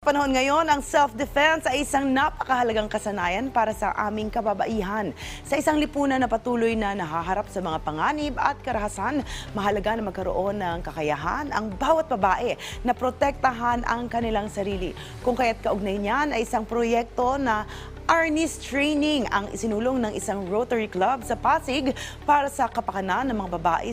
Panahon ngayon, ang self-defense ay isang napakahalagang kasanayan para sa aming kababaihan. Sa isang lipunan na patuloy na nahaharap sa mga panganib at karahasan, mahalaga na magkaroon ng kakayahan ang bawat babae na protektahan ang kanilang sarili. Kung kaya't kaugnay niyan ay isang proyekto na Arnis Training ang isinulong ng isang Rotary Club sa Pasig para sa kapakanan ng mga babae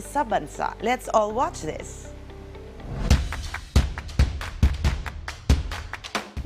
sa bansa. Let's all watch this.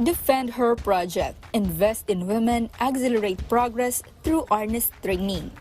Defend Her Project. Invest in women, accelerate progress through earnest training.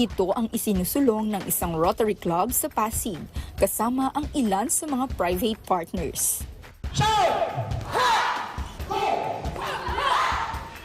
Ito ang isinusulong ng isang Rotary Club sa Pasig, kasama ang ilan sa mga private partners.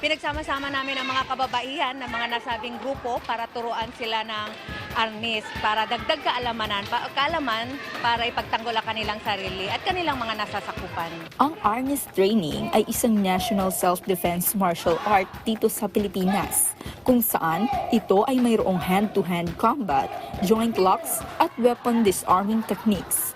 Pinagsama-sama namin ang mga kababaihan ng mga nasabing grupo para turuan sila ng arnis para dagdag kaalamanan, pa, kaalaman para ipagtanggol ang kanilang sarili at kanilang mga nasasakupan. Ang Arnis Training ay isang national self-defense martial art dito sa Pilipinas, kung saan ito ay mayroong hand-to-hand combat, joint locks at weapon disarming techniques.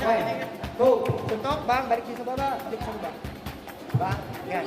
Okay. Go. Suntok, bang. Balik sa baba. Balik sa baba. Bang. Yan.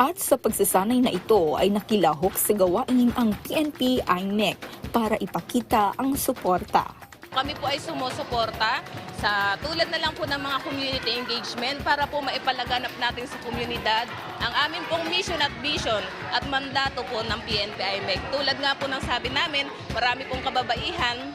At sa pagsasanay na ito ay nakilahok sa gawain ang PNP IMEC para ipakita ang suporta. Kami po ay sumusuporta sa tulad na lang po ng mga community engagement para po maipalaganap natin sa komunidad ang aming pong mission at vision at mandato po ng PNP IMEC. Tulad nga po ng sabi namin, marami pong kababaihan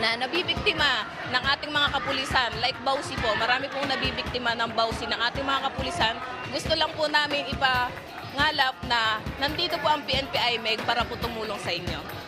na nabibiktima ng ating mga kapulisan. Like Bausi po, marami pong nabibiktima ng Bausi ng ating mga kapulisan. Gusto lang po namin ipangalap na nandito po ang PNP IMEC para po tumulong sa inyo.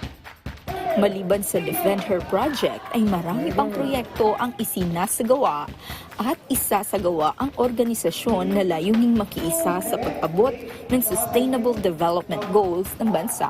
Maliban sa Defend Her Project ay marami pang proyekto ang isinasagawa at isasagawa ang organisasyon na layuning makiisa sa pag-abot ng Sustainable Development Goals ng bansa.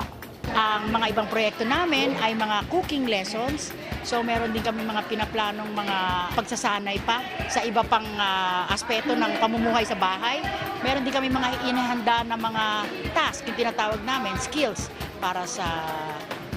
Ang mga ibang proyekto namin ay mga cooking lessons. So meron din kami mga pinaplanong mga pagsasanay pa sa iba pang ah, aspeto ng pamumuhay sa bahay. Meron din kami mga inihanda na mga task, yung tinatawag namin, skills para sa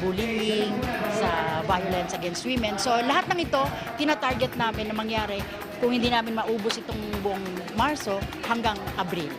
bullying, sa violence against women. So lahat ng ito, tinatarget namin na mangyari kung hindi namin maubos itong buong Marso hanggang Abril.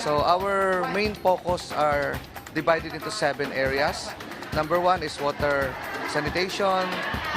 So our main focus are divided into seven areas. Number one is water sanitation,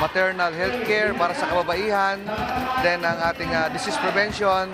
maternal health care para sa kababaihan, then ang ating uh, disease prevention,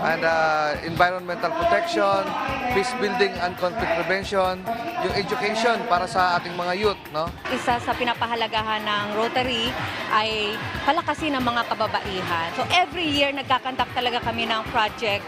and uh, environmental protection, peace building and conflict prevention, yung education para sa ating mga youth, no? Isa sa pinapahalagahan ng Rotary ay palakasin ang mga kababaihan. So every year nagkakandak talaga kami ng project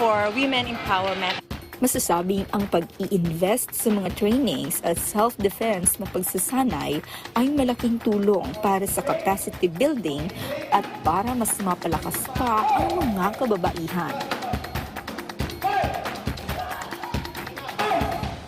for women empowerment. Masasabing ang pag-i-invest sa mga trainings at self-defense na pagsasanay ay malaking tulong para sa capacity building at para mas mapalakas pa ang mga kababaihan.